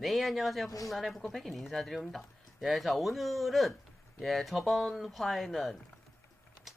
네 안녕하세요. 북나라의 북커팩인 인사드립니다. 예 자 오늘은 예 저번 화에는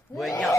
뭐였냐?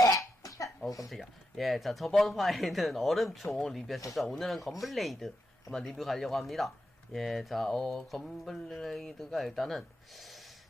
어우 깜짝이야. 예 자 저번 화에는 얼음총 리뷰했었죠. 오늘은 건블레이드 한번 리뷰 가려고 합니다. 예 자어 건블레이드가 일단은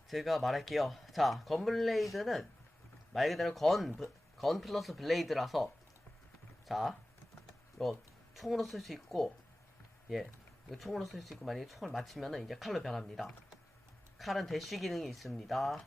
제가 말할게요. 자 건블레이드는 말 그대로 건, 브- 건 플러스 블레이드라서 자 이거 총으로 쓸 수 있고 예 총으로 쓸 수 있고 만약에 총을 맞히면은 이제 칼로 변합니다. 칼은 대쉬 기능이 있습니다.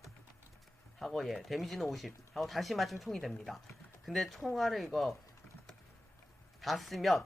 하고 예 데미지는 50 하고 다시 맞추면 총이 됩니다. 근데 총알을 이거 다 쓰면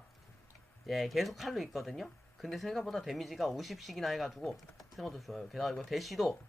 예 계속 칼로 있거든요. 근데 생각보다 데미지가 50씩이나 해가지고 생각도 좋아요. 게다가 이거 대쉬도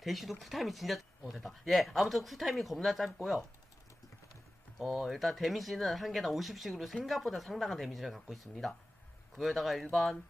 대쉬도 쿨타임이 진짜 어 됐다. 예 아무튼 쿨타임이 겁나 짧고요. 어 일단 데미지는 한 개당 50씩으로 생각보다 상당한 데미지를 갖고 있습니다. 그거에다가 일반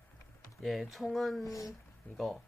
예 총은 이거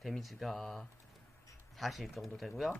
데미지가 40 정도 되고요.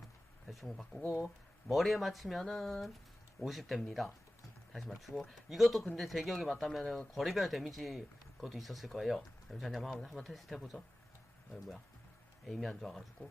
총 바꾸고 머리에 맞추면은 50 됩니다. 다시 맞추고. 이것도 근데 제 기억에 맞다면은 거리별 데미지 그것도 있었을 거예요. 잠시만요. 한번, 한번 테스트 해보죠. 어 뭐야? 에임이 안 좋아가지고.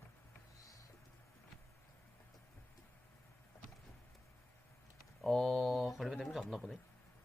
어 거리별 데미지 없나 보네.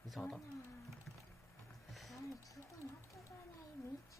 이상하다. 나는 미친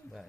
뭐야.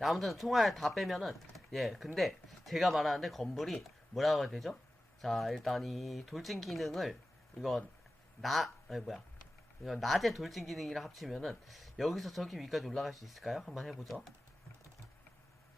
야, 아무튼 총알 다 빼면은 예 근데 제가 말하는데 건불이 뭐라고 해야 되죠? 자 일단 이 돌진 기능을 이거 나 아니 뭐야 이거 낮에 돌진 기능이랑 합치면은 여기서 저기 위까지 올라갈 수 있을까요? 한번 해보죠.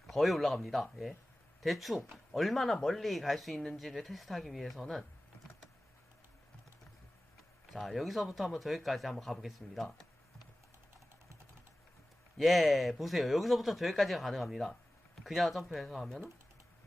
거의 올라갑니다. 예 대충 얼마나 멀리 갈 수 있는지를 테스트하기 위해서는 자 여기서부터 한번 저기까지 한번 가보겠습니다. 예, 보세요. 여기서부터 저기까지가 가능합니다. 그냥 점프해서 하면은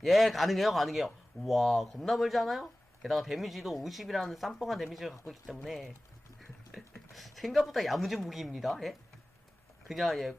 예, 가능해요, 가능해요. 와, 겁나 멀지 않아요? 게다가 데미지도 50이라는 쌈뽕한 데미지를 갖고 있기 때문에 생각보다 야무진 무기입니다. 예? 그냥 예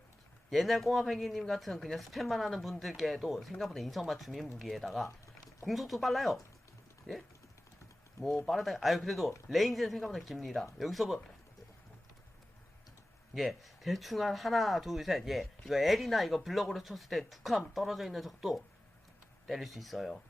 옛날 꽁아팽이님 같은 그냥 스팸만 하는 분들께도 생각보다 인성 맞춤인 무기에다가 공속도 빨라요. 예? 뭐 빠르다. 아유 그래도 레인지는 생각보다 깁니다. 여기서 뭐 예, 대충 한 하나, 둘, 셋, 예. 이거 L이나 이거 블럭으로 쳤을 때 두 칸 떨어져 있는 적도 때릴 수 있어요.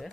예?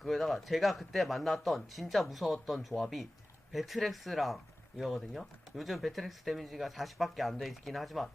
그거에다가 제가 그때 만났던 진짜 무서웠던 조합이 배트렉스랑 이거거든요. 요즘 배트렉스 데미지가 40밖에 안 돼 있긴 하지만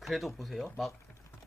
그래도 보세요. 막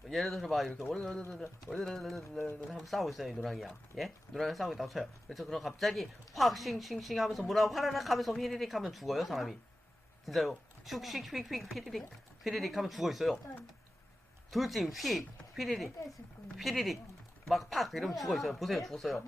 예를 들어서 막 이렇게 오르르르르르 오르르르르르 하면서 싸우고 있어요 이 노랑이야. 예? 노랑이 싸우고 있다고 쳐요. 그래서 그럼 갑자기 확 싱싱싱 하면서 뭐라 화라락 하면서 휘리릭 하면 죽어요 사람이? 진짜요? 슉슉 휙휙 휘리릭 휘리릭 하면 죽어 있어요. 돌진 휙 휘리릭 휘리릭 막 팍 이러면 죽어 있어요. 보세요 죽었어요.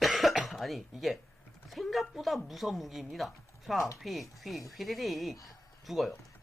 아니 이게 생각보다 무서운 무기입니다. 샥휙휙 휘리릭 죽어요. 예?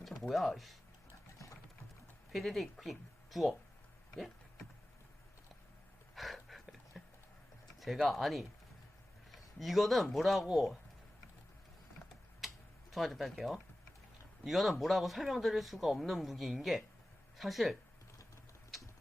이게 뭐야 씨. 휘리릭 휙 죽어. 예? 제가 아니 이거는 뭐라고 총알 좀 뺄게요. 이거는 뭐라고 설명드릴 수가 없는 무기인 게 사실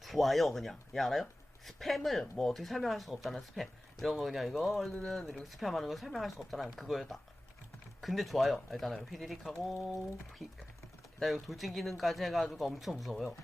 좋아요 그냥. 야 알아요? 스팸을 뭐 어떻게 설명할 수가 없잖아 스팸. 이런 거 그냥 이거 얼른 이렇게 스팸하는 거 설명할 수가 없잖아 딱 근데 좋아요. 알잖아요 휘리릭 하고 휙 게다가 이거 돌진 기능까지 해가지고 엄청 무서워요.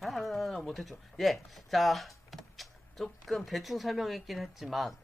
아 뭐 대충 예 자 조금 대충 설명했긴 했지만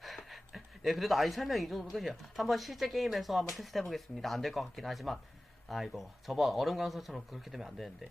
예 그래도 아니 설명 이 정도면 끝이에요. 한번 실제 게임에서 한번 테스트 해보겠습니다. 안 될 것 같긴 하지만. 아 이거 저번 얼음 강서처럼 그렇게 되면 안 되는데.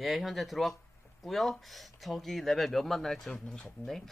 예 현재 들어왔고요. 저기 레벨 몇만 날지 무섭네.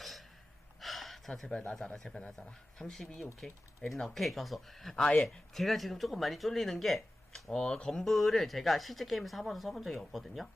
하, 자 제발 낮아라 제발 낮아라. 32 오케이. 에리나 오케이. 좋았어. 아 예. 제가 지금 조금 많이 쫄리는 게 어 건블을 제가 실제 게임에서 한 번도 써본 적이 없거든요.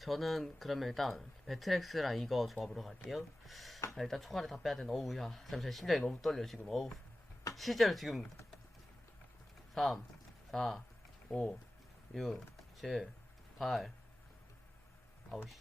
저는 그러면 일단 배트렉스랑 이거 조합으로 갈게요. 아, 일단 초과를 다 빼야 되는 어우 야. 잠시만 심장이 너무 떨려 지금. 어우. 실제로 지금 3 4 5 6 7 8 아우씨.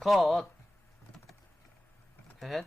컷 헤헷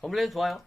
검블레인 좋아요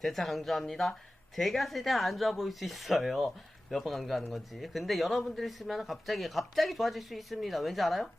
재차 강조합니다 제가 쓸 때는 안 좋아 보일 수 있어요 몇 번 강조하는 건지 근데 여러분들이 쓰면 갑자기 갑자기 좋아질 수 있습니다 왠지 알아요?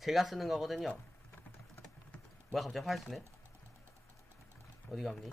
제가 쓰는 거거든요 뭐야 갑자기 화를 쓰네? 어디 갔니?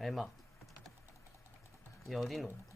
야 임마 니 어디노?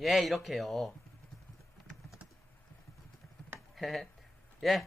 예 이렇게요 예.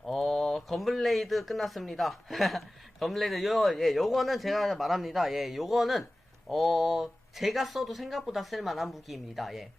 어, 건블레이드 끝났습니다. 건블레이드 요, 예, 요거는 제가 말합니다. 예, 요거는, 어, 제가 써도 생각보다 쓸만한 무기입니다. 예.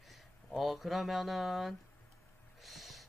어, 그러면은,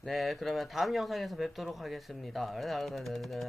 네, 그러면 다음 영상에서 뵙도록 하겠습니다.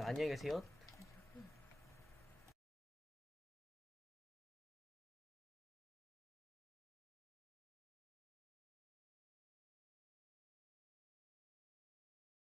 안녕히 계세요.